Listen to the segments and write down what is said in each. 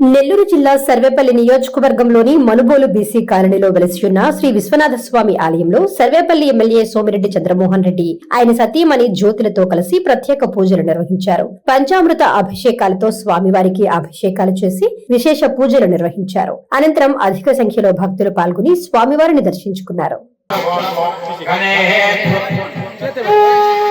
నెల్లూరు జిల్లా సర్వేపల్లి నియోజకవర్గంలోని మనుబోలు బీసీ కాలనీలో వెలసియున్న శ్రీ విశ్వనాథ స్వామి ఆలయంలో సర్వేపల్లి ఎమ్మెల్యే సోమిరెడ్డి చంద్రమోహన్ రెడ్డి ఆయన సతీమణి జ్యోతులతో కలిసి ప్రత్యేక పూజలు నిర్వహించారు. పంచామృత అభిషేకాలతో స్వామివారికి అభిషేకాలు చేసి విశేష పూజలు నిర్వహించారు. అనంతరం అధిక సంఖ్యలో భక్తులు పాల్గొని స్వామివారిని దర్శించుకున్నారు.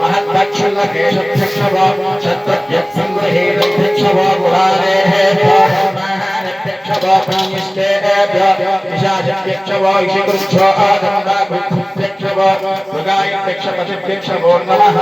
महदक्षक्षेषक्षक्ष छत्रभ्यक्षेरध्यक्ष विशाचक्षक्ष विषकृच्छ आदन्दाकृत्यक्ष मृगायत्यक्ष पशुभ्यक्ष भो नमः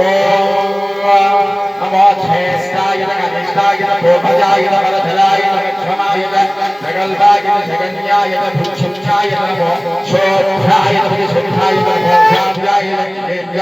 ॐ ोभजायुधलधलायुधक्षमायुध सगल्भायुध सगन्यायुध भूषुक्षायुध शोभ्रायुध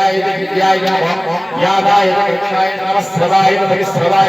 വിദ്യായ വിദ്യായ യാതായ നമസ്തവായ നമസ്തവായ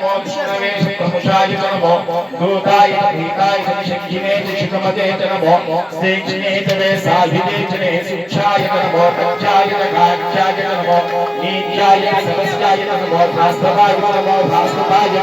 മോക്ഷണമേ പ്രമുഷായ നമോ ദൂതായ ഭീതായ ശങ്കിനേ ശിഖമതേ നമോ സ്നേഹിനേ തവേ സാധിനേ ജനേ സുക്ഷായ നമോ പഞ്ചായ കാക്ഷായ നമോ നീത്യായ സരസ്യായ നമോ ഭാസ്തവായ നമോ ഭാസ്തവായ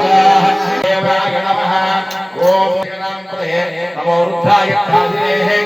ദേവായ നമഃ ഓം നമോ രുദ്രായ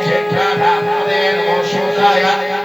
ക്ഷേത്രായ നമോ ശൂദ്രായ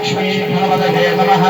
లక్ష్మీ భగవతే నమ.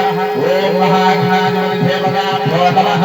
ఓం మహాజ్ఞానదేవతాభ్యో నమః.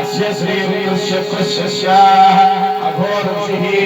అస్య శ్రీ ఋష్య అఘోరుషి